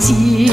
记。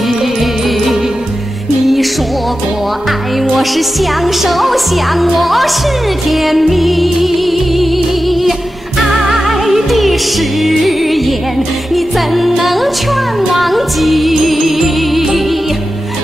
你说过爱我是享受，想我是甜蜜。爱的誓言，你怎能全忘记？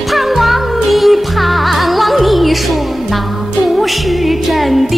盼望你，盼望你说那不是真的。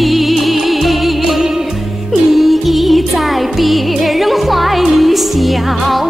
你已在别人怀里笑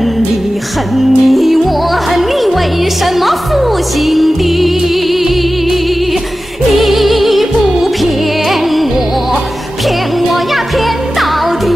恨你，恨你，我恨你，为什么负心地？你不骗我，骗我呀，骗到底。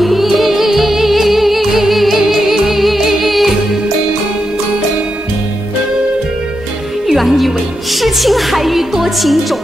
原以为痴情海域多情种，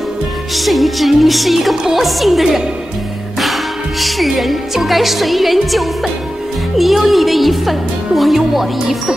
谁知你是一个薄幸的人。啊，世人就该随缘就分，份，我有我的一份，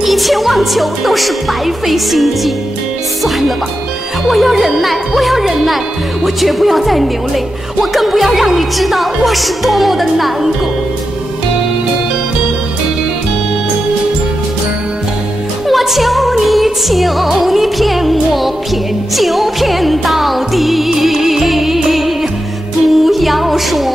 一切妄求都是白费心机。算了吧，我要忍耐，我要忍耐，我绝不要再流泪，我更不要让你知道我是多么的难过。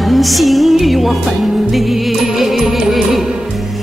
狠心与我分离。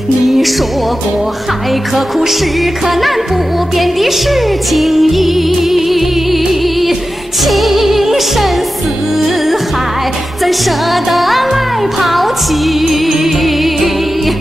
你说过海可枯石可难，不变的是情谊。情深似海，怎舍得来抛弃？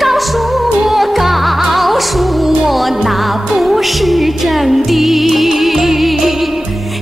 告诉我，告诉我，那不是真的。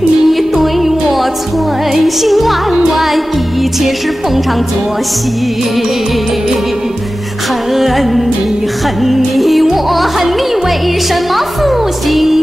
你对我存心万万意，一切是逢场作戏。恨你，恨你，我恨你，为什么负心